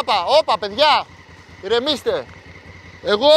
Όπα, όπα, παιδιά. Ηρεμήστε. Εγώ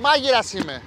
μάγειρας είμαι.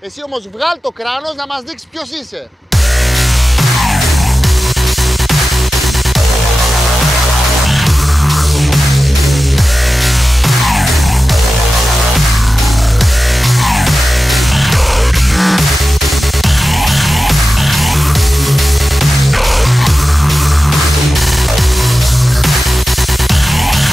Εσύ όμως βγάλ το κράνος να μας δείξεις ποιος είσαι.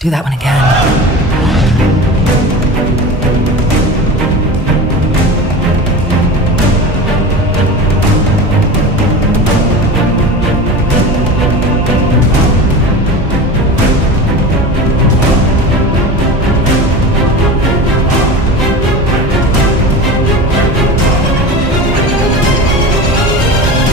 Do that one again.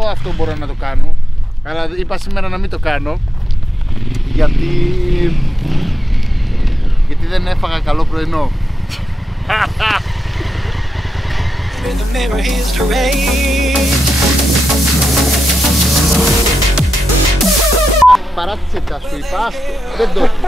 Εγώ αυτό μπορώ να το κάνω. Αλλά είπα σήμερα να μην το κάνω. Γιατί. Γιατί δεν έφαγα καλό πρωινό. The memories to rain. Παράτησε τα σου είπα, άστο. Δεν το έχεις.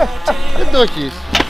Δεν το έχεις.